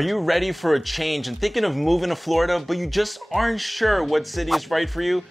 Are you ready for a change and thinking of moving to Florida, but you just aren't sure what city is right for you?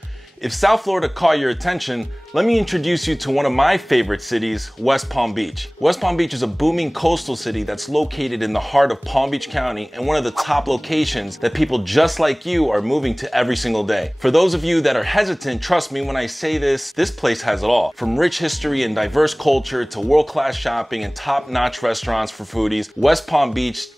If South Florida caught your attention, let me introduce you to one of my favorite cities, West Palm Beach. West Palm Beach is a booming coastal city that's located in the heart of Palm Beach County and one of the top locations that people just like you are moving to every single day. For those of you that are hesitant, trust me when I say this, this place has it all. From rich history and diverse culture to world-class shopping and top-notch restaurants for foodies, West Palm Beach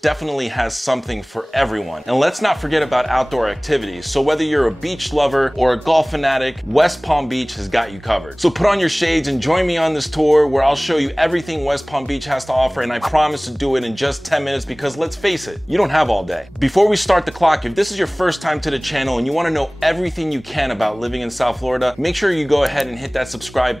definitely has something for everyone. And let's not forget about outdoor activities. So whether you're a beach lover or a golf fanatic, West Palm Beach has got you covered covered. So put on your shades and join me on this tour where I'll show you everything West Palm Beach has to offer and I promise to do it in just 10 minutes because let's face it, you don't have all day. Before we start the clock, if this is your first time to the channel and you wanna know everything you can about living in South Florida, make sure you go ahead and hit that subscribe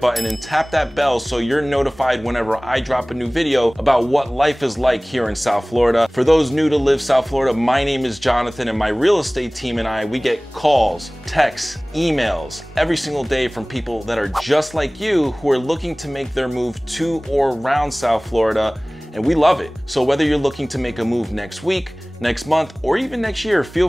button and tap that bell so you're notified whenever I drop a new video about what life is like here in South Florida. For those new to LIV South Florida, my name is Jonathan and my real estate team and I, we get calls, texts, emails every single day from people that are just like you who are looking to make their move to or around South Florida and we love it. So whether you're looking to make a move next week, next month, or even next year, feel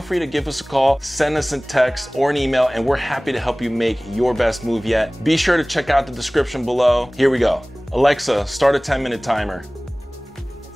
free to give us a call, send us a text or an email, and we're happy to help you make your best move yet. Be sure to check out the description below. Here we go. Alexa, start a 10 minute timer.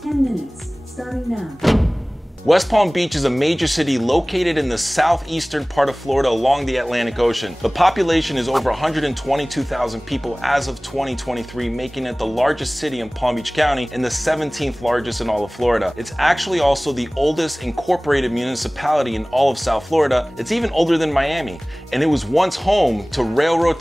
10 minutes, starting now. West Palm Beach is a major city located in the southeastern part of Florida along the Atlantic Ocean. The population is over 122,000 people as of 2023, making it the largest city in Palm Beach County and the 17th largest in all of Florida. It's actually also the oldest incorporated municipality in all of South Florida. It's even older than Miami, and it was once home to railroad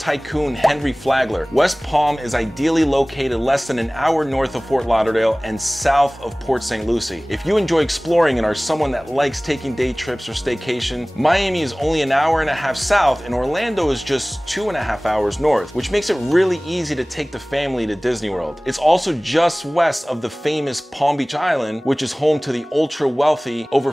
tycoon Henry Flagler. West Palm is ideally located less than an hour north of Fort Lauderdale and south of Port St. Lucie. If you enjoy exploring in our someone that likes taking day trips or staycation, Miami is only an hour and a half south and Orlando is just two and a half hours north, which makes it really easy to take the family to Disney World. It's also just west of the famous Palm Beach Island, which is home to the ultra wealthy. Over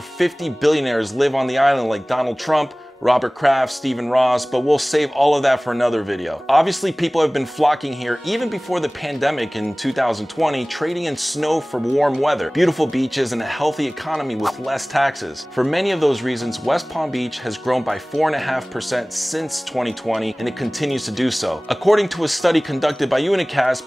50 billionaires live on the island like Donald Trump, Robert Kraft, Stephen Ross, but we'll save all of that for another video. Obviously, people have been flocking here even before the pandemic in 2020, trading in snow for warm weather, beautiful beaches, and a healthy economy with less taxes. For many of those reasons, West Palm Beach has grown by 4.5% since 2020, and it continues to do so. According to a study conducted by Unacast,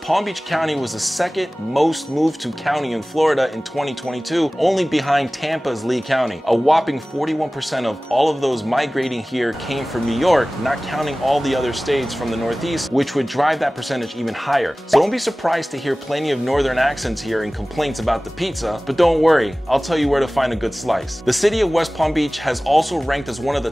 Palm Beach County was the second most moved to county in Florida in 2022, only behind Tampa's Lee County. A whopping 41% of all of those migrated migrating here came from New York, not counting all the other states from the Northeast, which would drive that percentage even higher. So don't be surprised to hear plenty of Northern accents here and complaints about the pizza, but don't worry, I'll tell you where to find a good slice. The city of West Palm Beach has also ranked as one of the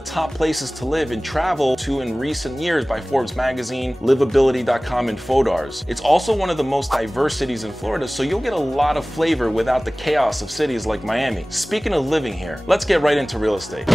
top places to live and travel to in recent years by Forbes magazine, livability.com, and Fodor's. It's also one of the most diverse cities in Florida, so you'll get a lot of flavor without the chaos of cities like Miami. Speaking of living here, let's get right into real estate.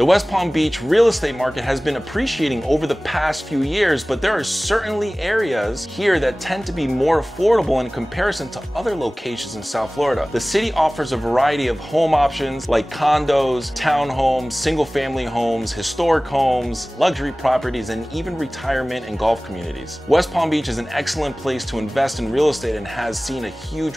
The West Palm Beach real estate market has been appreciating over the past few years, but there are certainly areas here that tend to be more affordable in comparison to other locations in South Florida. The city offers a variety of home options like condos, townhomes, single family homes, historic homes, luxury properties, and even retirement and golf communities. West Palm Beach is an excellent place to invest in real estate and has seen a huge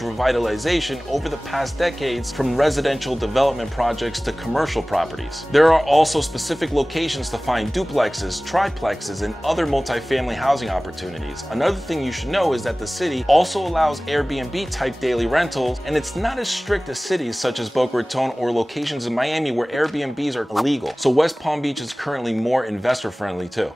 revitalization over the past decades from residential development projects to commercial properties. There are also specific locations to find duplexes, triplexes, and other multifamily housing opportunities. Another thing you should know is that the city also allows Airbnb type daily rentals, and it's not as strict as cities such as Boca Raton or locations in Miami where Airbnbs are illegal. So West Palm Beach is currently more investor friendly too.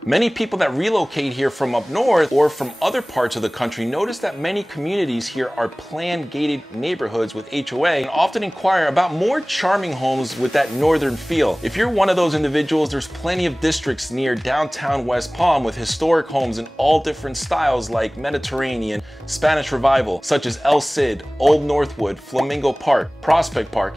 Many people that relocate here from up north or from other parts of the country notice that many communities here are planned gated neighborhoods with HOA and often inquire about more charming homes with that northern feel. If you're one of those individuals, there's plenty of districts near downtown West Palm with historic homes in all different styles like Mediterranean, Spanish Revival, such as El Cid, Old Northwood, Flamingo Park, Prospect Park,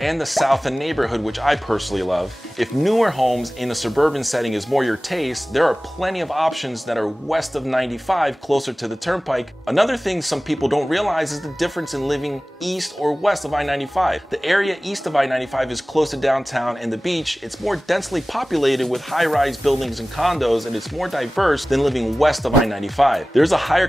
and the South End neighborhood, which I personally love. If newer homes in a suburban setting is more your taste, there are plenty of options that are west of 95, closer to the turnpike. Another thing some people don't realize is the difference in living east or west of I-95. The area east of I-95 is close to downtown and the beach. It's more densely populated with high-rise buildings and condos, and it's more diverse than living west of I-95. There's a higher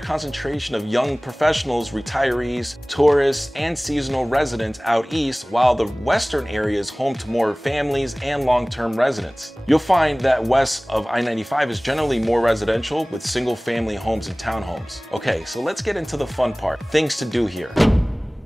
concentration of young professionals, retirees, tourists, and seasonal residents out east east, while the western area is home to more families and long-term residents. You'll find that west of I-95 is generally more residential with single-family homes and townhomes. Okay, so let's get into the fun part, things to do here.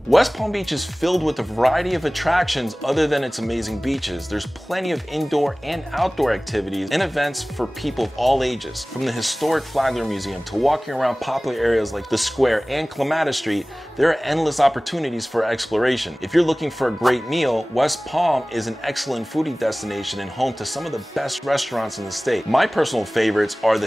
West Palm Beach is filled with a variety of attractions other than its amazing beaches. There's plenty of indoor and outdoor activities and events for people of all ages. From the historic Flagler Museum to walking around popular areas like the Square and Clematis Street, there are endless opportunities for exploration. If you're looking for a great meal, West Palm is an excellent foodie destination and home to some of the best restaurants in the state. My personal favorites are the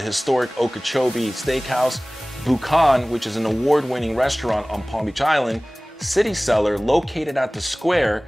historic Okeechobee Steakhouse, Buccan, which is an award-winning restaurant on Palm Beach Island, City Cellar, located at the square,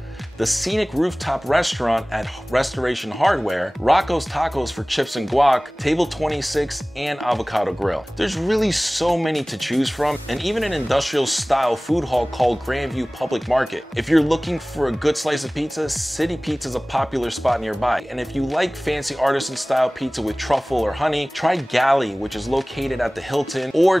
the Scenic Rooftop Restaurant at Restoration Hardware, Rocco's Tacos for chips and guac, Table 26, and Avocado Grill. There's really so many to choose from, and even an industrial style food hall called Grandview Public Market. If you're looking for a good slice of pizza, City Pizza is a popular spot nearby. And if you like fancy artisan style pizza with truffle or honey, try Galley, which is located at the Hilton, or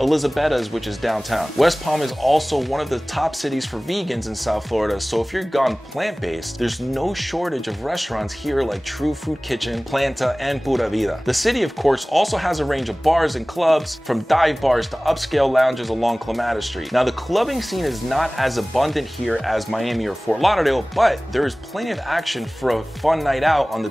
Elizabetta's, which is downtown. West Palm is also one of the top cities for vegans in South Florida, so if you're gone plant-based, there's no shortage of restaurants here like True Food Kitchen, Planta, and Pura Vida. The city, of course, also has a range of bars and clubs, from dive bars to upscale lounges along Clematis Street. Now, the clubbing scene is not as abundant here as Miami or Fort Lauderdale, but there is plenty of action for a fun night out on the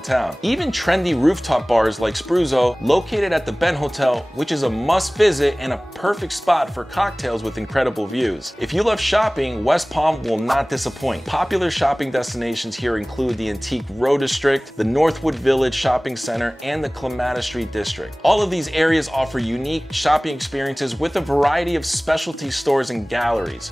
town. Even trendy rooftop bars like Spruzzo, located at the Ben Hotel, which is a must visit and a perfect spot for cocktails with incredible views. If you love shopping, West Palm will not disappoint. Popular shopping destinations destinations here include the Antique Row District, the Northwood Village Shopping Center, and the Clematis Street District. All of these areas offer unique shopping experiences with a variety of specialty stores and galleries.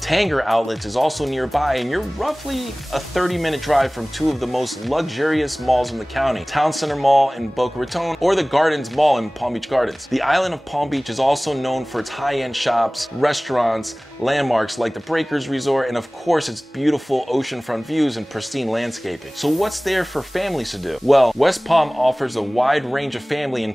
Tanger Outlets is also nearby, and you're roughly a 30 minute drive from two of the most luxurious malls in the county, Town Center Mall in Boca Raton or the Gardens Mall in Palm Beach Gardens. The island of Palm Beach is also known for its high-end shops, restaurants, landmarks like the Breakers Resort, and of course its beautiful oceanfront views and pristine landscaping. So what's there for families to do? Well, West Palm offers a wide range of family and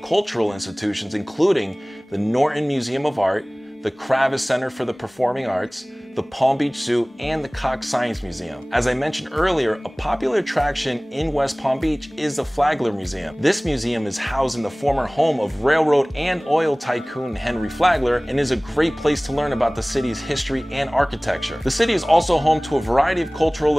cultural institutions, including the Norton Museum of Art, the Kravis Center for the Performing Arts, the Palm Beach Zoo, and the Cox Science Museum. As I mentioned earlier, a popular attraction in West Palm Beach is the Flagler Museum. This museum is housed in the former home of railroad and oil tycoon Henry Flagler and is a great place to learn about the city's history and architecture. The city is also home to a variety of cultural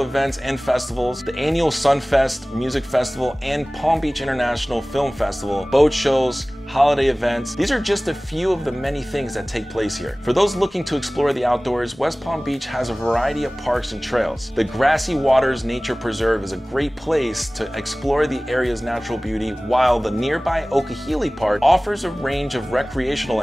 events and festivals, the annual Sunfest Music Festival and Palm Beach International Film Festival, boat shows, holiday events. These are just a few of the many things that take place here. For those looking to explore the outdoors, West Palm Beach has a variety of parks and trails. The Grassy Waters Nature Preserve is a great place to explore the area's natural beauty, while the nearby Okeeheelee Park offers a range of recreational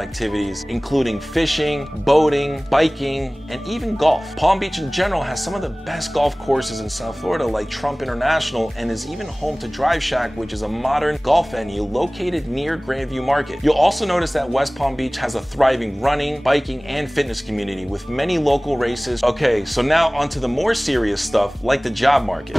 activities, including fishing, boating, biking, and even golf. Palm Beach in general has some of the best golf courses in South Florida like Trump International and is even home to Drive Shack, which is a modern golf venue located near Market. You'll also notice that West Palm Beach has a thriving running, biking, and fitness community with many local races. Okay, so now onto the more serious stuff like the job market.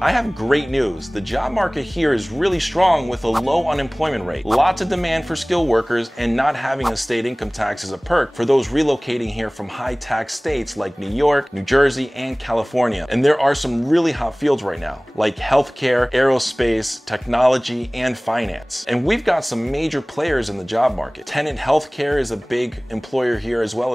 I have great news. The job market here is really strong with a low unemployment rate. Lots of demand for skilled workers and not having a state income tax is a perk for those relocating here from high tax states like New York, New Jersey, and California. And there are some really hot fields right now, like healthcare, aerospace, technology, and finance. And we've got some major players in the job market. Tenet Healthcare is a big employer here as well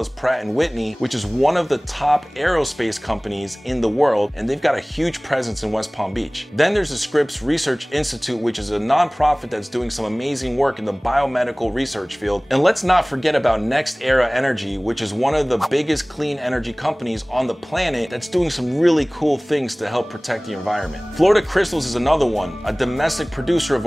as Pratt & Whitney, which is one of the top aerospace companies in the world. And they've got a huge presence in West Palm Beach. Then there's the Scripps Research Institute, which is a nonprofit that's doing some amazing work in the biomedical research field. And let's not forget about NextEra Energy, which is one of the biggest clean energy companies on the planet that's doing some really cool things to help protect the environment. Florida Crystals is another one, a domestic producer of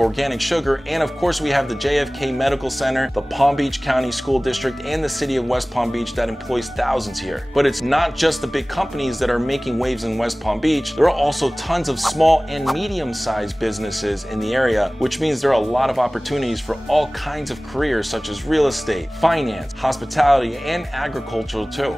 organic sugar. And of course, we have the JFK Medical Center, the Palm Beach County School District, and the city of West Palm Beach that employs thousands here. But it's not just the big companies that are making waves in West Palm Beach. There are also tons of small and medium-sized businesses in the area, which means there are a lot of opportunities for all kinds of careers such as real estate, finance, hospitality, and agriculture too.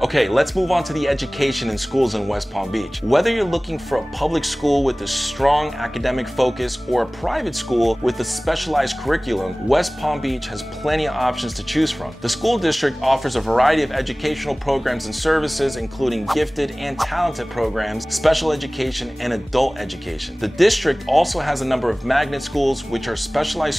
Okay, let's move on to the education in schools in West Palm Beach. Whether you're looking for a public school with a strong academic focus or a private school with a specialized curriculum, West Palm Beach has plenty of options to choose from. The school district offers a variety of educational programs and services, including gifted and talented programs, special education, and adult education. The district also has a number of magnet schools, which are specialized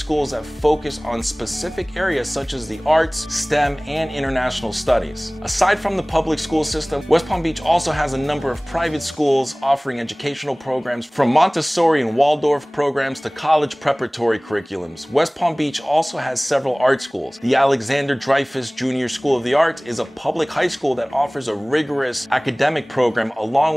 schools that focus on specific areas such as the arts, STEM, and international studies. Aside from the public school system, West Palm Beach also has a number of private schools offering educational programs from Montessori and Waldorf programs to college preparatory curriculums. West Palm Beach also has several art schools. The Alexander Dreyfoos Junior School of the Arts is a public high school that offers a rigorous academic program along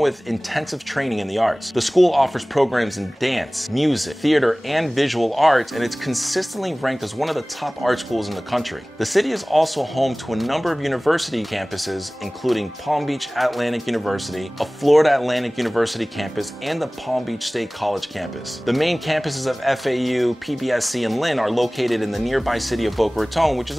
with intensive training in the arts. The school offers programs in dance, music, theater, and visual arts, and it's consistently ranked as one of the top art schools in the country. The city is also home to a number of university campuses, including Palm Beach Atlantic University, a Florida Atlantic University campus, and the Palm Beach State College campus. The main campuses of FAU, PBSC, and Lynn are located in the nearby city of Boca Raton, which is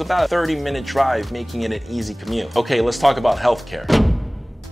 about a 30 minute drive, making it an easy commute. Okay, let's talk about healthcare.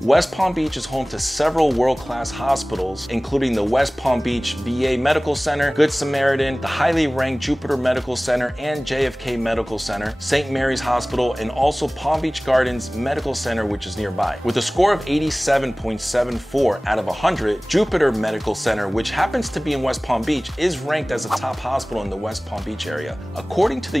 West Palm Beach is home to several world-class hospitals, including the West Palm Beach VA Medical Center, Good Samaritan, the highly ranked Jupiter Medical Center and JFK Medical Center, St. Mary's Hospital, and also Palm Beach Gardens Medical Center, which is nearby. With a score of 87.74 out of 100, Jupiter Medical Center, which happens to be in West Palm Beach, is ranked as a top hospital in the West Palm Beach area. According to the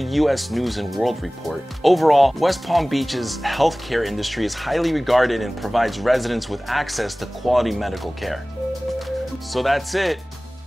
US News and World Report, overall, West Palm Beach's healthcare industry is highly regarded and provides provides residents with access to quality medical care. So that's it.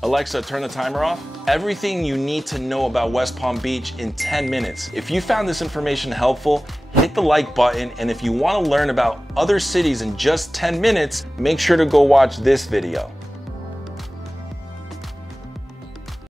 Alexa, turn the timer off. Everything you need to know about West Palm Beach in 10 minutes. If you found this information helpful, hit the like button. And if you wanna learn about other cities in just 10 minutes, make sure to go watch this video.